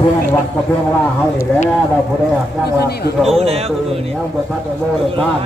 เพื่อนวัดกับเพื่อนว่าเฮานี่แหละเราผู้ใดหักนั่งว่าคือเราตื่นยังบ่ทันได้โมเลยท่าน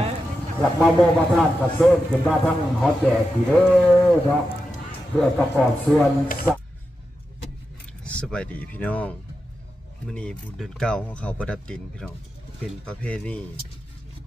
อยากมาโมมาท่านกระเซิร์ขึ้นมาทั้งหอแจกทีเด้อเนาะเพื่อประกอบส่วนสสบายดีพี่น้องมื้อนี้บุญเดือนเก้าของเขาประดับดินพี่น้องเป็นประเพณี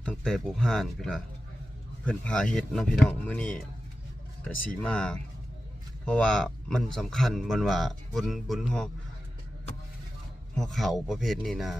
ตั้งแต่ปูพานพี่ละเพิ่นพาเฮ็ดเนาะพี่น้องมื้อนี้ก็สีมา เพราะว่ามันสำคัญมันว่าบุญบุญฮอ กฮอเขาประเภทนี้นะ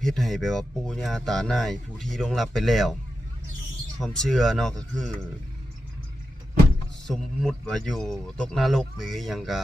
เฮ็ดให้แบบว่าปู่ย่าตานายผู้ที่ลงลับไปแล้ว ความเชื่อเนาะก็คือ สมมุติว่าอยู่ตกนรกหรือยังก็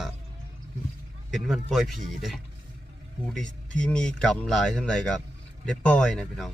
เป็นวันปล่อยผีเด้ผู้ที่ที่มีกรรมหลายสำใดกับได้ปล่อยนะพี่น้อง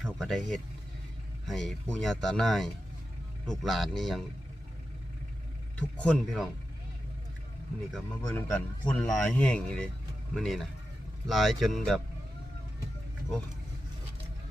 เขาก็ได้เฮ็ดให้ปู่ย่าตานายลูกหลานนี่ยังทุกคนพี่น้องนี้ก็มาเบิ่งนำกันคนหลายแห้งนี่เลย มื้อนี้นะหลายจนแบบโอ้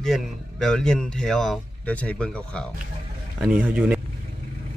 เรียนแบบเรียนแถวเอาเดี๋ยวใช้เบิ่งขาวๆอันนี้เขาอยู่ใน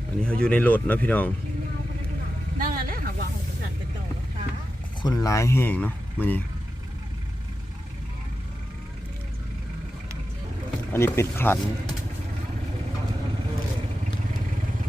อันนี้เขาอยู่ในรถเนาะพี่น้องนั่งอันนี้หาว่าของประจันเป็นต่อราคาคนร้ายแห้งเนาะมื้อนี้อันนี้เป็นขัน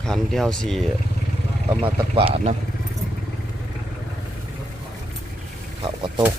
ขันที่เอาสีเอามาตักบาทเนาะเขาว ก็ตก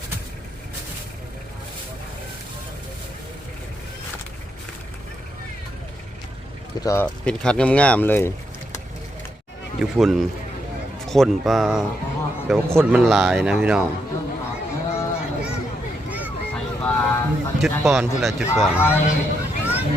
ก็จะเป็นคันงามๆเลย อยู่ฝุ่นคนปลาแปลว่าคนมันลายนะพี่น้อง จุดปอนพูดอะไรจุดปอน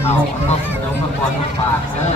เอาเอาเดี๋ยวมาก่อนมาฝากเด้อ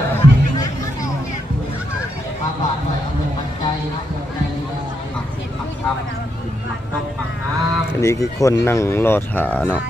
อันนี้คือคนนั่งรอถาเนาะ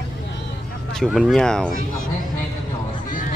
ชิวมันยาว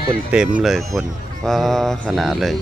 คนเต็มเลยคนว่าขนาดเลย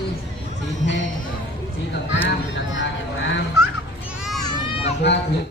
เป็นราคากับน้ำราคาถึง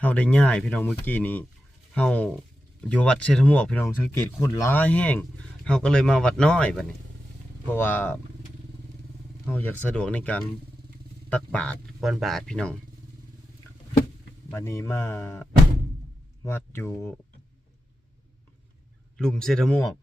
เฮาได้ง่ายพี่น้องเมื่อกี้นี้เฮาอยู่วัดเชษฐมวกพี่น้องสังเกตคนหลาแห้งเฮาก็เลยมาวัดน้อยบัดนี้ เพราะว่าเฮาอยากสะดวกในการตักบาตรกวนบาตรพี่น้อง บัดนี้มาวัดอยู่หลุมเชษฐมวก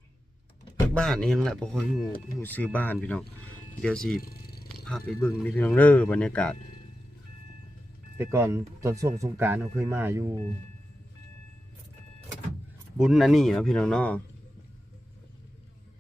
บ้านนี่ยังแหละบ่ค่อยฮู้ฮู้ซื้อบ้านพี่น้อง เดี๋ยวสิพาไปเบิ่งนี่พี่น้องเด้อบรรยากาศ แต่ก่อนตอนช่วงสงการเราเคยมาอยู่ บุญอันนี้นะพี่น้องเนาะ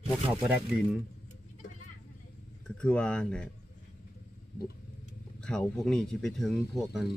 พวกเขาประดับดิน ก็คือว่าเนี่ยเขาพวกนี้ที่ไปถึงพวกกัน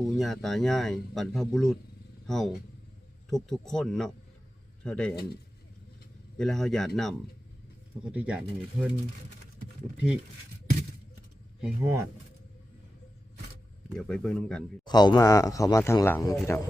ปูญาตายายบรรพบุรุษเฮาทุกทุกๆคนเนาะเท่าได้อันเวลาเขาหยาดนำเขาก็จะหยาดให้เพิ่นอุทิให้ฮอด เดี๋ยวไปเบิ่งน้ำกันพี่เขามาเขามาทางหลังพี่น้อง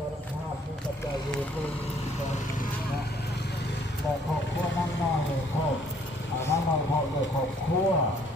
วั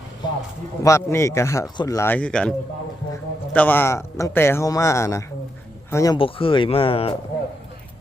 วัดนี่ก็คนหลายคือกัน แต่ว่าตั้งแต่เฮามานะเฮายังบ่เคยมา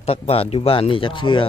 ตักบาตรอยู่บ้านนี่จักเทื่อ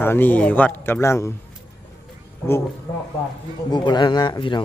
อันนี้วัดกำลังบุบุปรณะพี่น้อง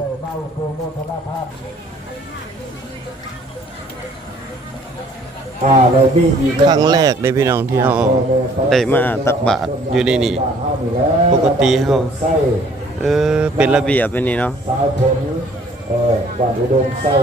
ครั้งแรกเลยพี่น้องที่เฮาได้มาตักบาตรอยู่ในนี่ปกติเฮาเออเป็นระเบียบเป็นนี่เนาะบ้านอุดมไส้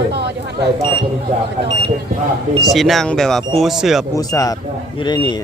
ใต้บ้านบริจาคอันเป็นภาพดีสีนั่งแบบว่าปูเสือปูสาดอยู่ในนี่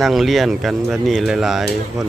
นั่งเลียนกันแบบนี้หลาย ๆ คน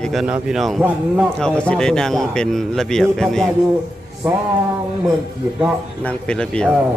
อเลยนี่ก็เนาะพี่น้องวันนอกเขาก็สิได้นั่งเป็นระเบียบแบบมีนี้ปัจจัยอยู่สองหมื่นกีบเนาะนั่งเป็นระเบียบเออ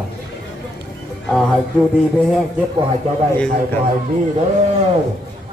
อ่าให้อยู่ดีไปแห้งเจ็บก็ให้เจ้าได้นี่ใครคือก็กันให้มีเด้อ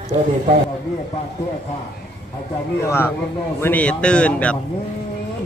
เจ้าดีไปให้มีป้านตัวค่ะให้เจ้ามีแต่ว่ามื้อนี้ตื่นแบบ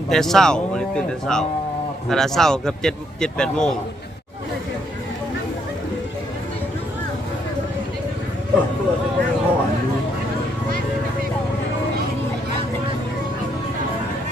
แต่เช้ามื้อนี้ตื่นแต่เช้าขณะเช้าเกือบ7 7 8โมง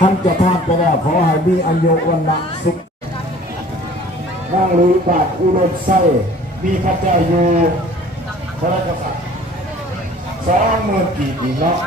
ท่านจะทานไปแล้วขอให้มีอายุวันนะสุขนั่งรือบาทอุดมไส้มีพระเจ้าอยู่พระราชกษัตริย์สองหมื่นกีบอีเนาะ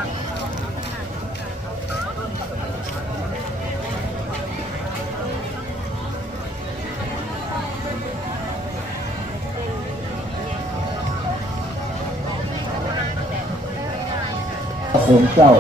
เสียงเจ้า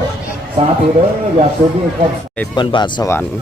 สาธุเด้ออย่าสุดนี่ครับไปบนบาทสวรรค์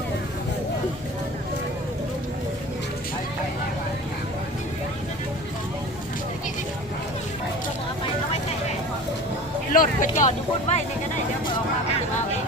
รถเขาจอดอยู่พูดไว้นี่ก็ได้เดี๋ยวเผื่อออกมาจะมาเอง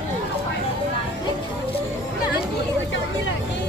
อันนี้เขาจอดที่ไหนนี่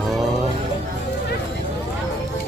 อ๋อ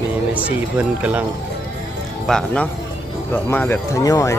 มีเมสซี่เพิ่นกำลังบาทเนาะก็มาแบบทะยอย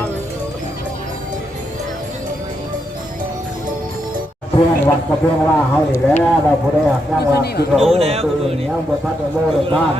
กับเพื่อนว่าเขานี่แหล้วเราผู้ได้หักนั่งวัดที่เราตื่นเนี้ยบนพัดโมเลยท่าน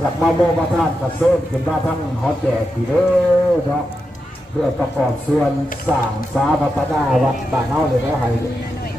หลักมาโมมาท่านกับเส้นขึ้นมาทั้งหอแจกทีเด้อเนาะเพื่อประกอบส่วนสั่งสาพัฒนาวัดบ้านเฮาเลยนะให้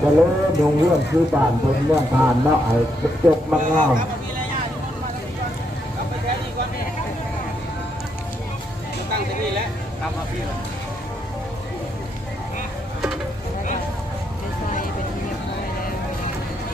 จะเลิ่มดงเรื่องคือบ้านบนเรื่องทานเนาะให้จบๆมากงที่นี่แล้วทำมาม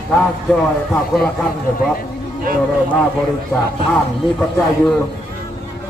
ทางจอยภาคคนละคำเห็นปะเออเลยมาบริจาคท่างมีปัจจัยอยู่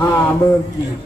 ห้าหมื่นกีบ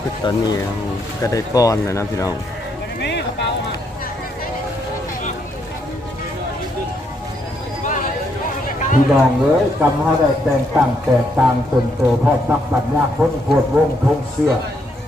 คือตอนนี้ก็ได้ป้อนแล้วนะพี่น้อง พี่น้องเอ้ยกำเขาได้แต่งตั้งแต่ต่างคนโตพ่อตักปัญญาคนโคตรวงทงเสื้อ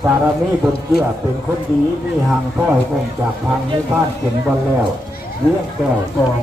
สารมีบนเกื้อเป็นคนดีมีห่างพ่อให้คงจากทางนิพพานเก็นบอลแล้วเลี้ยงแก้วตอง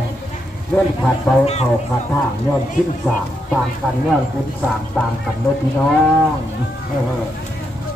เล่นขาดเบาเข่าขาดทางย้อนชิ้นสามต่างกันย้อนคุณสามต่างกันเนอะพี่น้อง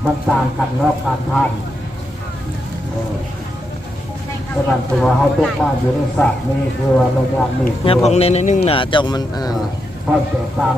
มันต่างกันเนาะการท่านเออ ประกันตัวเขาตกบ้านอยู่ในสระนี่คือว่าระยะนี้เนี่ยพงในนิดนึงนะเจ้ามันอ่าความแตกต่าง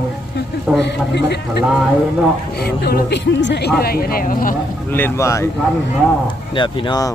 ต้นกันมันทลายเนาะตัวละเป็นใช่เลยอยู่แล้วค่ะเล่นวายกันเนาะเดี๋ยวพี่น้อง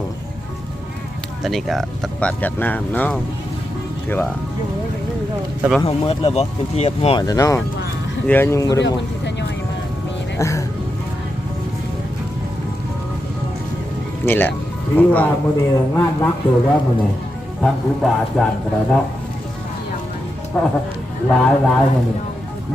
ตอนนี้ก็ตักบาตรจัดน้ำเนาะคือว่าสำหรับเฮาเมิดแล้วบ่เป็นที่เรียบร้อยแล้วเนาะเหลือยังบ่ได้เรื่องหมคดนที่ทยอยมามีนะนี่แหละ ที่ว่ามือนี้งานนักตัวแล้วมือนี้ทั้งครูบาอาจารย์ก็ได้เนาะหลายหลายมือนี้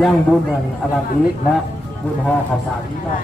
ยังบุญอันอลันอีกนะบุญฮอข้าสารอีกเนาะ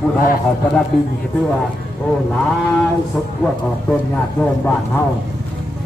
บุญฮอข้าประดับดินก็ถือว่าโอ้หลายสมควรออกต้นญาติโยมบ้านเฮา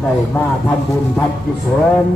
ได้มาทำบุญทำกุศล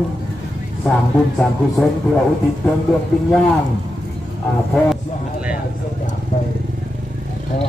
สร้างบุญสร้างกุศลเพื่ออุทิศเพื่อดวงวิญญาณอ่าพอเสียหายแล้วจากไปขอ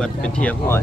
วัดเป็นเทียมหอย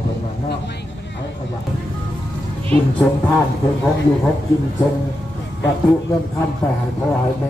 กินชมท่านเป็นของอยู่ของกินชมประตูเงินคำไปให้พ่อให้แม่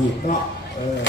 องหมื่นกีบเนาะเออ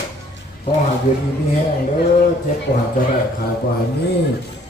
พอหาเย็นมีแห้งเด้อเจ็บกว่าจะได้ขายกว่านี้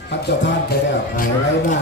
ทับจะท่านไปแล้วขายไรนะ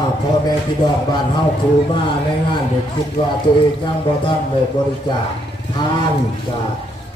าพ่อแม่พี่น้องบ้านเฮาครูมาในงานเด็กคิดว่าตัวเองยังบ่ทันได้บริจาคทานจะ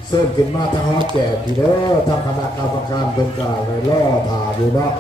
เสร์ฟขึ้นมาทางฮอดแจกพี่เด้อทางคณะกรรมการเป็นกางในล่อถาอยู่เนาะ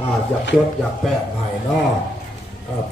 อาอยากจดอยากแปะให้เนาะ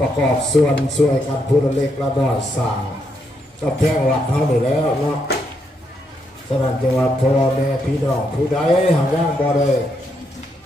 ประกอบส่วนช่วยกันผู้ละเล็กละน้อยสร้างกับแพงวัดเฮานี่แล้วเนาะฉะนั้นจังหวัดพ่อแม่พี่น้องผู้ใดหาย่างบ่ได้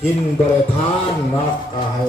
กินบ่ได้ทานเนาะก็ให้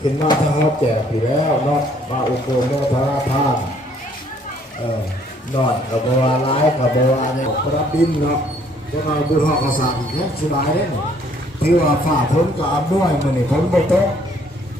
ขึ้นมาทางฮอดแจกพี่แล้วเนาะมาอุปโภคทานทานเออนอนกับบัวร้ายกับบัวเนี่ยรับดินเนาะจะมาบุญหอกกระสังอีกเนี่ยสบายเลยที่ว่าฝ่าพ้นกับอับด้วยมันนี่พ้นบ่ตก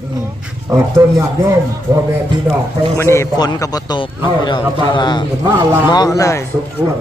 อืมออกต้นหยาดโยมพ่อแม่พี่น้องมื้อนี้ฝนก็บ่ตกเนาะพี่น้องถือว่ามาลาเหมาะเลยสมควร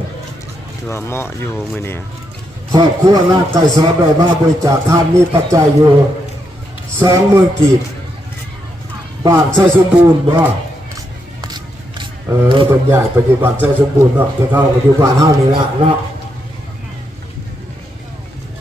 ถือว่าเหมาะอยู่มื้อนี้ครอบครัวนาไก่สอนได้มาบริจาคทานมีปัจจัยอยู่สองหมื่นกีบ บ้านใช้สมบูรณ์บ่เออเป็นใหญ่ปัจจุบันใช้สมบูรณ์เนาะจะเข้าปัจจุบันเท่านี้ละเนาะ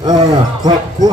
เออครอบครัว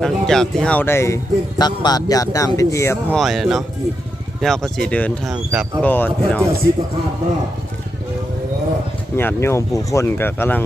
หลังจากที่เฮาได้ตักบาตรหยาดน้ำไปเทียบห้อยแล้วเนาะแล้วเราก็สิเดินทางกลับก่อนพี่น้องเาพระเจ้าสิประคาตเนาะเออญาติโยมผู้คนก็กำลัง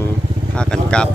พากันกลับ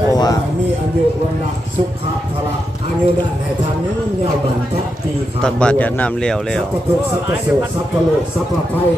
เพราะว่ามีอายุวันละสุขะพละอายุด้านให้ทานยืนยาวบันทัดปีขาตักบาตรหยาดน้ำแล้วแล้วสัพพทุกข์สัพพโศกสัพพโลกสัพพภัย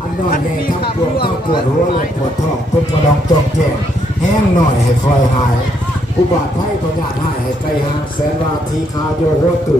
อันน้อยแน่ทั้งปวดทั้งปวดหัวและปวดท้องทุกกระดองจองแก่แห้งหน่อยให้คอยหายผู้บาดไพ่พญาติให้ให้ไกลห่างแสนวาทีคาโยโหตุ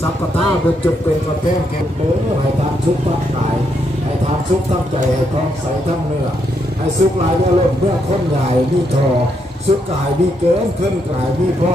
สัพพตาบุญจุเป็นกระแพงแข็งเด้อให้ทานชุกตั้งกายให้ทานชุกตั้งใจให้ท้องใสทั้งเนื้อ ให้สุขหลายเมื่อล่มเมื่อค้นใหญ่มีทอสุขกายมีเกินขึ้นกายมีพ่อ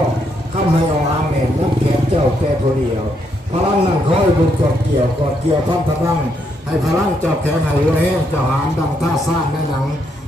ข้ามให้เอาอางแหน่น้ำแข็งเจ้าแก่ผู้เดียวพลังนั่งคอยบุญกอดเกี่ยวกอดเกี่ยวพันพลังให้พลังเจ้าแข็งให้เรือแห้งเจ้าหามดังท่าสร้างในหนัง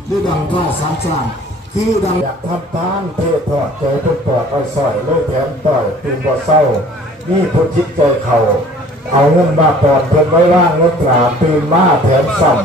หรือดังท่าสามสร้างคือดังอยากทำตานเททอดใจพุทธอดเอาสอยเลยแถมต่อยตีนบ่เศร้านี่พุทธิใจเข่า เอาเงินมาปอดเพิ่นไว้ว่างเงินตราปีนมาแถมซ่อม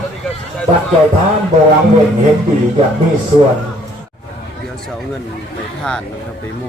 ตักใจทานบหวังเห็นเห็นดีอยากมีส่วน เดี๋ยวสิเช้าเงินไปทานนะครับไปโม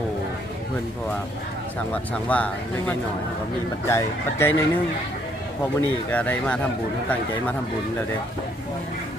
เพิ่นเพราะว่าสร้างวัดสร้างว่าเล็กๆน้อยๆก็มีปัจจัยปัจจัยหน่อยหนึงพอมื้อนี้ก็ได้มาทำบุญตั้งใจมาทำบุญแล้วเด้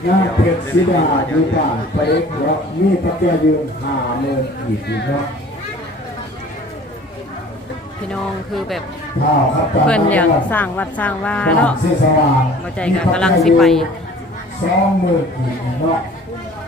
งานเพชรสิดาดูบ้านไปเอกเพราะมีพระแก้วยืนหาเมืองอีกทีเนาะ พี่น้องคือแบบเพิ่อนอยากสร้างวัดสร้างว่าเนาะสีสว่าใจก็กำลังสิไป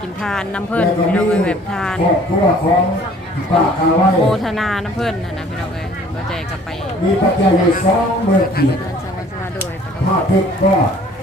กินทานน้ำเพิ่อนพี่น้องเอ้ยแบบทานโมทนาน้ำเพิ่นน่ะนะพี่น้องเอ้ยบ่ใจก็ไปมีพระแก้วยืนสองหมื่อกทานสวัสดิ์โดยผ้าเพชรก็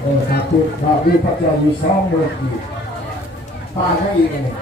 เออผ้าเพชรผ้ามีพระแก้วยืนสองหมื่นอีกป้าได้อีกเนี่ย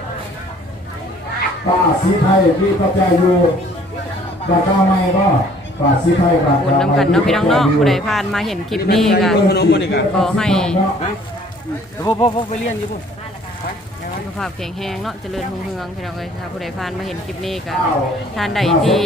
ป้าสีไทยมีพระแก้วอยู่ บาดกาไม่ก็ป้าสีไทยบาดบุญกานํกันเนาะพี่น้องเนาะผู้ใดผ่านมาเห็นคลิปนี้ก็ขอให้พ่อพ่อพ่อไปเรียนอยู่พุ่นสุขภาพแข็งแรงเนาะเจริญรุ่งเรืองพี่น้องเอ้ยถ้าผู้ใดผ่านมาเห็นคลิปนี้ก็ท่านใดที่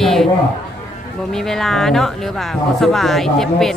บ่มีเวลาเนาะหรือว่าบ่สบายเจ็บเป็น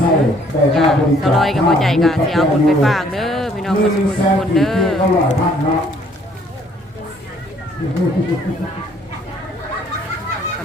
ก็สลอยกับบ่ใจก็สิเอาบุญไปฝากเด้อพี่น้องทุกคนทุกคนเด้อ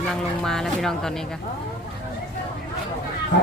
ำลังลงมาแล้วพี่น้องตอนนี้ก็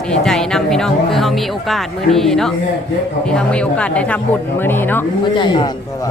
ดีใจนำพี่น้องคือเฮามีโอกาสมื้อนี้เนาะที่เฮามีโอกาสได้ทำบุญมื้อนี้เนาะบ่ใจเพราะว่า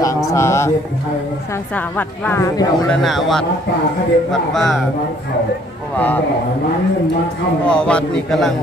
จางสาสร้างสาวัดว่าพี่น้องบูรณะวัดวัดว่าเพราะว่าเพราะว่าวัดนี่กำลัง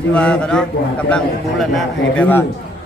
ที่ว่าก็เนาะกำลังบูรณะให้แบบว่า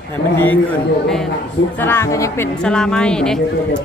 ให้มันดีขึ้นแม่นสลาก็ยังเป็นสลาไม้เด้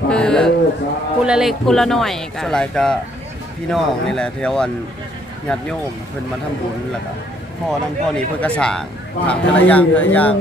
คือกุละเล็กกุละน้อยก็สลายก็ พี่น้องนี่แหละแถวอันญาติโยมเพิ่นมาทำบุญแล้วก็พ่อนั่นพ่อนี่เพิ่นก็สร้างสร้างแต่ละอย่างแต่ละอย่าง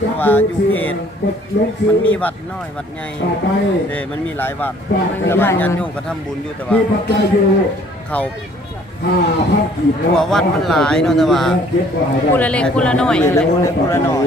เพราะว่าอยู่เขตมันมีวัดน้อยวัดใหญ่เด้มันมีหลายวัดแต่ว่าญาติโยมก็ทำบุญอยู่แต่ว่าที่พระเจ้าอยู่เขาห้าพันกีบหัววัดมันหลายเนาะแต่ว่ากุละเล็กกุละน้อยเล็กเล็กคนละหน่อย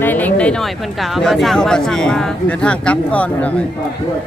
ได้เล็กได้น้อยเพิ่นก็เอาเดี๋ยวมาสนี้ร้างเขาวัก็ดสร้าสิงว่า เดินทางกลับก่อนพี่น้องเอ้ย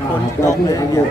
ฝนตกเลยเนี่ย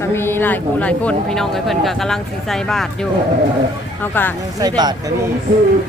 ก็มีหลายคู่หลายคนพี่น้องเอ้ยเพิ่นก็กำลังสิใส่บาตรอยู่เฮาก็ใส่บาตรก็มี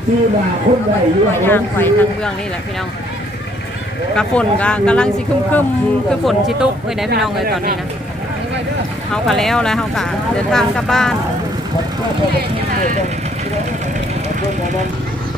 ที่นาคนใหญ่อย่าย่างไปทางเบื้องนี่แหละพี่น้องกระฝนก็กำลังสิครึมคือฝนสิตกไว้ได้พี่น้องเอ้ยตอนนี้นะเฮาก็แล้วแล้วเฮาก็เดินทางกลับบ้าน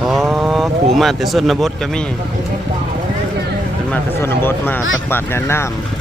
อ๋อผูมาแต่ส้นนบทก็มีเป็นมาแต่ส่วนบทมาตักบาตรยานน้ำ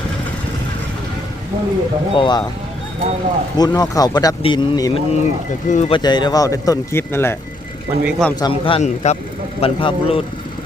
เพราะว่าบุญฮอกเขาประดับดินนี่มันก็คือปัจจัยได้ว่าในต้นคลิปนั่นแหละ มันมีความสำคัญกับบรรพบุรุษ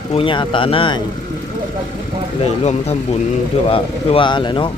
ปู่ย่าตาหน้ายเลยรวมทำบุญคือว่าคือว่าแหละเนาะ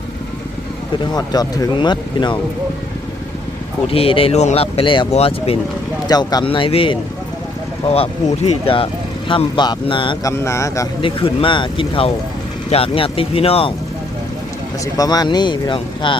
คือได้ฮอดจอดถึงหมดพี่น้องผู้ที่ได้ล่วงลับไปแล้วบ่ว่าจะเป็นเจ้ากรรมนายเวรเพราะว่าผู้ที่จะทำบาปหนากรรมหนาก็ได้ขึ้นมากินเขาจากญาติพี่น้อง ก็สิประมาณนี้พี่น้องถ้า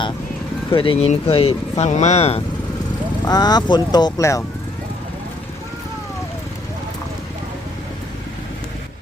เคยได้ยินเคยฟังมาอ้าฝนตกแล้ว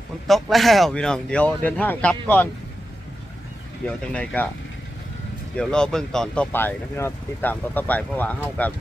ฝนตกแล้วพี่น้องเดี๋ยวเดินทางกลับก่อน เดี๋ยวจังใดก็เดี๋ยวรอเบิ่งตอนต่อไปนะพี่น้องติดตามตอนต่อไปเพราะว่าเฮากับ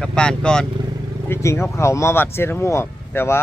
กับบ้านก่อนที่จริงเขาเขามาวัดเซรม่วงแต่ว่า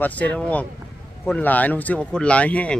วัดเซรม่วงคนหลายรู้สึกว่าคนหลายแห้ง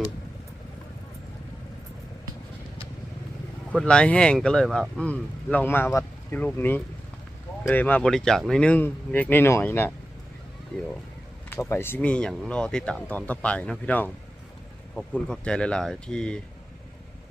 คนหลายแห้งก็เลยว่าอืมลองมาวัดที่รูปนี้ ก็เลยมาบริจาคหน่อยนึงเล็กน้อยๆนะเดี๋ยวต่อไปสิมีอย่างรอติดตามตอนต่อไปเนาะพี่น้อง ขอบคุณขอบใจหลาย ๆ ที่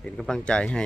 เป็นกำลังใจให้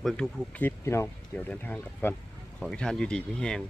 เบิ่งทุกๆคลิปพี่น้อง เดี๋ยวเดินทางกลับก่อนขอให้ท่านอยู่ดีไม่แห้ง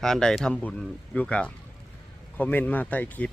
ท่านใดทำบุญอยู่กับคอมเมนต์มาใต้คลิป